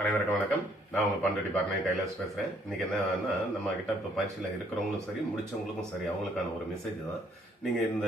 அனைவருக்கும் வணக்கம். நான் உங்கள் பண்ருட்டி பார்க்கணும் கைலாஸ் பேசுகிறேன் இன்னைக்கு என்னன்னா நம்ம கிட்ட இப்போ பயிற்சியில் இருக்கிறவங்களும் சரி முடிச்சவங்களுக்கும் சரி அவங்களுக்கான ஒரு மெசேஜ் தான். நீங்கள் இந்த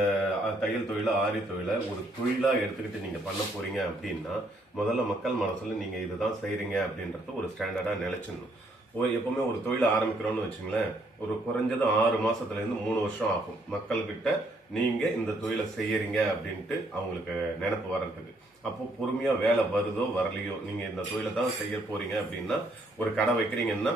தையல் தொழிலை ஆரி தொழிலை ஒரு தொழிலாக எடுத்துக்கிட்டு நீங்கள் பண்ண போகிறீங்க அப்படின்னா முதல்ல மக்கள் மனசில் நீங்கள் இதை இதுதான் செய்கிறீங்க அப்படின்றது ஒரு ஸ்டாண்டர்டாக நிலச்சிடணும். ஓ எப்போவுமே ஒரு தொழில் ஆரம்பிக்கிறோன்னு வச்சுங்களேன் ஒரு குறைஞ்சது ஆறு மாதத்துலேருந்து மூணு வருஷம் ஆகும் மக்கள்கிட்ட நீங்க இந்த தொழிலை செய்யறீங்க அப்படின்ட்டு அவங்களுக்கு நினப்பு வர்றதுக்கு. அப்போ பொறுமையா வேலை வருதோ வரலையோ நீங்க இந்த தொழிலை தான் செய்ய போறீங்க அப்படின்னா ஒரு கடை வைக்கிறீங்கன்னா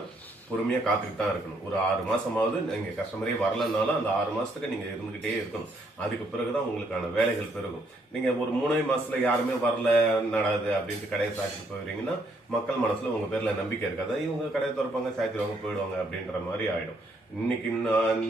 பொறுமையா காத்துக்கிட்டு தான் இருக்கணும். ஒரு ஆறு மாசமாவது நீங்க கஸ்டமரே வரலனாலும் அந்த ஆறு மாசத்துக்கு நீங்க இருந்துகிட்டே இருக்கணும். அதுக்கு பிறகுதான் உங்களுக்கான வேலைகள் பெருகும். நீங்க ஒரு மூணே மாசத்துல யாருமே வரல நடாது அப்படின்ட்டு கடையை சாத்திட்டு போயிருந்தீங்கன்னா மக்கள் மனசுல உங்க பேர்ல நம்பிக்கை இருக்காது. இவங்க கடையை திறப்பாங்க சாத்திடுவாங்க போயிடுவாங்க அப்படின்ற மாதிரி ஆயிடும். இன்னைக்கு நான்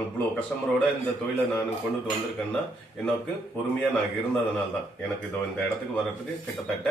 இவ்வளோ கஸ்டமரோட இந்த தொழிலை நான் கொண்டுட்டு வந்திருக்கேன்னா எனக்கு பொறுமையாக நான் இருந்ததுனால தான் எனக்கு இதோ இந்த இடத்துக்கு வர்றதுக்கு கிட்டத்தட்ட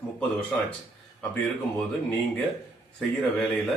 முப்பது வருஷம் ஆச்சு. அப்படி இருக்கும்போது நீங்கள் செய்கிற வேலையில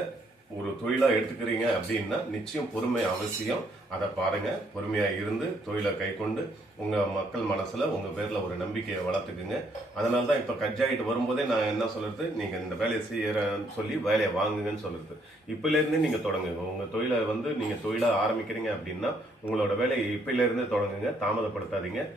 ஒரு தொழிலா எடுத்துக்கிறீங்க அப்படின்னா நிச்சயம் பொறுமை அவசியம். அதை பாருங்க. பொறுமையா இருந்து தொழிலை கை கொண்டு உங்க மக்கள் மனசுல உங்க பேர்ல ஒரு நம்பிக்கையை வளர்த்துக்குங்க. அதனால தான் இப்ப கட்ஜாயிட்டு வரும்போதே நான் என்ன சொல்றது? நீங்க இந்த வேலையை செய்யறேன்னு சொல்லி வேலையை வாங்குங்கன்னு சொல்றது. இப்பல இருந்தே நீங்க தொடங்குங்க. உங்க தொழிலை வந்து நீங்க தொழிலாக ஆரம்பிக்கிறீங்க அப்படின்னா உங்களோட வேலையை இப்பல இருந்தே தொடங்குங்க. தாமதப்படுத்தாதீங்க.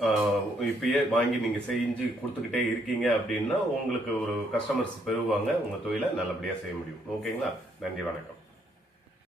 இப்பயே வாங்கி நீங்க செஞ்சு கொடுத்துக்கிட்டே இருக்கீங்க அப்படின்னா உங்களுக்கு ஒரு கஸ்டமர்ஸ் பெறுவாங்க உங்க தொழிலை நல்லபடியா செய்ய முடியும். ஓகேங்களா? நன்றி வணக்கம்.